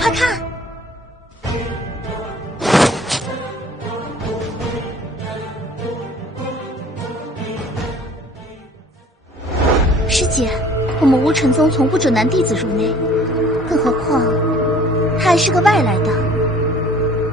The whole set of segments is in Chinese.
快看！师姐，我们无尘宗从不准男弟子入内，更何况他还是个外来的，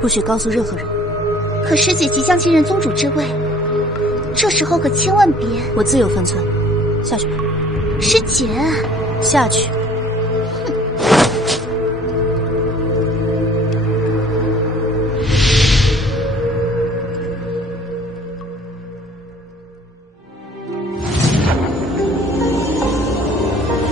不许告诉任何人。可师姐即将继任宗主之位，这时候可千万别……我自有分寸，下去吧。师姐，下去。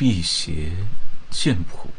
辟邪剑谱，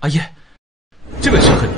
阿叶，这个适合你。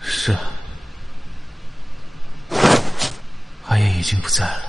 是，阿叶已经不在了。